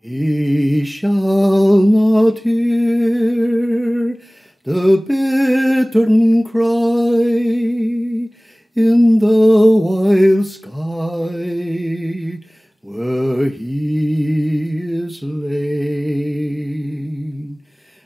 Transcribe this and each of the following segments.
He shall not hear the bittern cry in the wild sky where he is laid.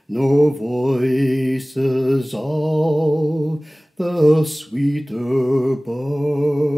nor voices of the sweeter birds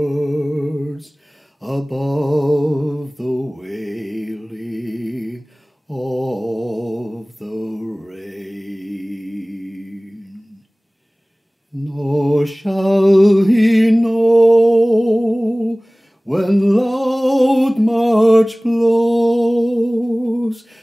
above the wailing Nor shall he know when loud March blows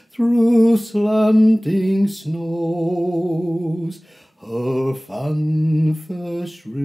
through slanting snows her fanfare shrill,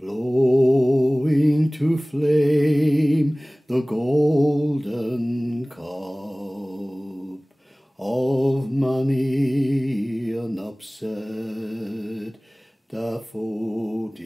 blowing to flame the golden cup of an upset daffodil.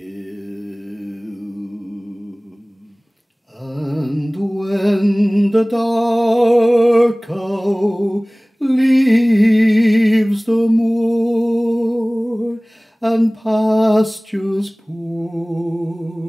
And when the dark cow leaves the moor and pastures poor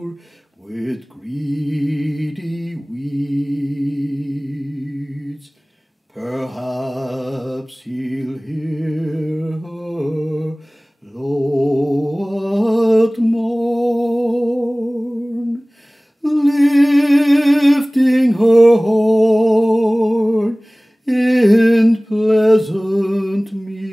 in pleasant meads.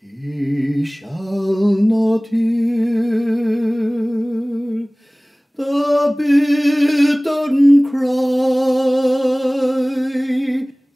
He shall not hear the bittern cry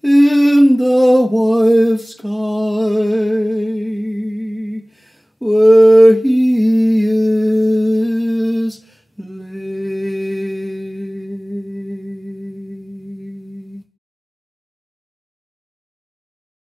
in the wild sky where